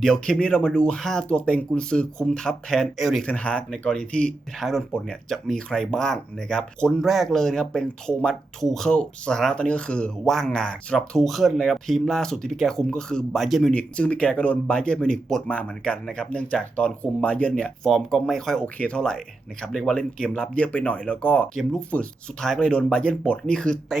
เดี๋ยวคลิปนี้เรามาดู 5 ตัวเต็งกุนซือคุมทัพแทนเอริกเทนฮากในกรณีที่เทนฮากโดนปลดเนี่ยจะมีใครบ้างนะครับ คนแรกเลยนะครับเป็นโทมัสทูเคิลสถานะตอนนี้ก็คือว่างงานสำหรับทูเคิลนะครับทีมล่าสุดที่พี่แกคุมก็คือบาเย r n มิวนิกซึ่งพี่แกก็โดนบาเย r n มิวนิกปลดมาเหมือนกันนะครับเนื่องจากตอนคุมบาเย r n เนี่ยฟอร์มก็ไม่ค่อยโอเคเท่าไหร่นะครับเรียกว่าเล่นเกมรับเยอะไปหน่อยแล้วก็เกมลูกฝืดสุดท้ายก็เลยโดนบาเย r n ปลดนี่คือเต็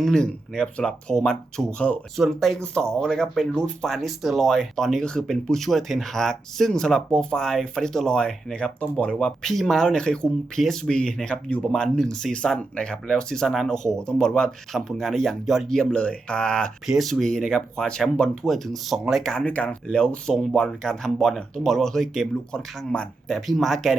งหนึ่งนะครับสำหรับโทมัสทูเคิลส่วนเต็งสองนะครับเป็นรูทฟานิสเตอร์ลอยตอนนี้ก็คือเป็นผู้ช่วยเทนฮากซึ่งสำหรับโปรไฟล์ฟานิสเตอร์ลอยนะครับต้องบอกเลยว่าพี่มาแล้วเนี่ยเคยคุม PSV นะครับอยู่ประมาณ 1 ซีซั่นนะครับแล้วซีซั่นนั้นโอ้โห ต้องบอกว่าทำผลงานได้อย่างยอดเยี่ยมเลยพา PSV นะครับคว้าแชมป์บอลถ้วยถึง 2 รายการด้วยกัน แล้วทรงบอลการทำบอลเนี่ยต้องบอกว่าเฮ้ยเกมลุกค่อนข้างมัน แต่พี่มาร์แกเ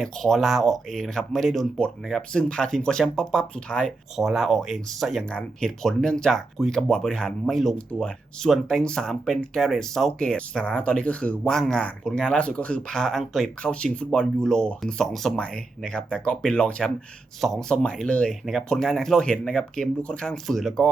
นี่ยขอลาออกเองนะครับไม่ได้โดนปลดนะครับซึ่งพาทีมคว้าแชมป์ปั๊บปั๊บสุดท้ายขอลาออกเองซะอย่างนั้นเหตุผลเนื่องจากคุยกับบอร์ดบริหารไม่ลงตัว ส่วนเต็ง3 เป็นแกเรตเซาเกตสถานะตอนนี้ก็คือว่างงานผลงานล่าสุดก็คือพาอังกฤษเข้าชิงฟุตบอลยูโรถึง 2 สมัยนะครับแต่ก็เป็นรองแชมป์2สมัยเลยนะครับผลงานอย่างที่เราเห็นนะครับเกมดูค่อนข้างฝืดแล้วก็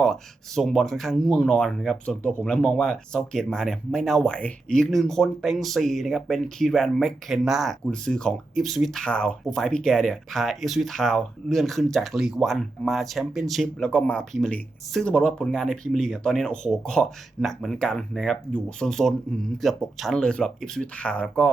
ทรงบอลค่อนข้างง่วงนอนนะครับส่วนตัวผมแล้วมองว่าเซาเกตมาเนี่ยไม่น่าไหว อีกหนึ่งคนเต็ง4นะครับเป็นคีแรนแมคเคนนากุนซือของอิฟสวิททาวโปรไฟล์พี่แกเนี่ยพาอิฟสวิททาวเลื่อนขึ้นจากลีกวันมาแชมเปี้ยนชิพแล้วก็มาพรีเมียร์ลีกซึ่งต้องบอกว่าผลงานในพรีเมียร์ลีกตอนนี้โอ้โหก็หนักเหมือนกันนะครับอยู่โซนๆเกือบตกชั้นเลยสำหรับอิฟชีวิตทาแล้วก็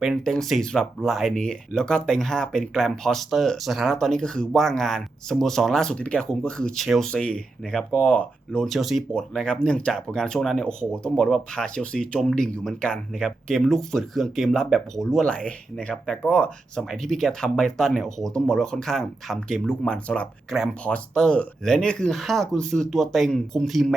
เป็นเต็ง 4สำหรับลายนี้ แล้วก็เต็ง 5 เป็นแกรมพอสเตอร์ สถานะตอนนี้ก็คือว่างงานสโมสรล่าสุดที่พี่แกคุมก็คือเชลซีนะครับก็โลนเชลซีปลดนะครับเนื่องจากผลงานช่วงนั้นเนี่ยโอ้โหต้องบอกเลยว่าพาเชลซีจมดิ่งอยู่เหมือนกันนะครับเกมลูกฝืดเครื่องเกมรับแบบโอ้โหรั่วไหลนะครับแต่ก็สมัยที่พี่แกทำไบรตันเนี่ยโอ้โหต้องบอกเลยว่าค่อนข้างทำเกมลูกมันสำหรับแกรมพอสเตอร์และนี่คือ 5 กุนซือตัวเต็งคุมทีมแม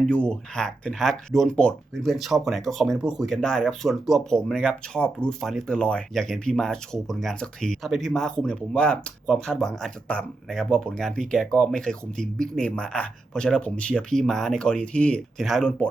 นยูหากเทนฮักโดนปลดเพื่อนๆชอบคนไหนก็คอมเมนต์พูดคุยกันได้นะครับส่วนตัวผมนะครับชอบรูทฟานิเตอร์ลอย อยากเห็นพี่มาโชว์ผลงานสักที ถ้าเป็นพี่มาคุมเนี่ยผมว่าความคาดหวังอาจจะต่ำนะครับว่าผลงานพี่แกก็ไม่เคยคุมทีมบิ๊กเนมมาอะเพราะฉะนั้นผมเชียร์พี่มาในกรณีที่เทนฮากโดนปลด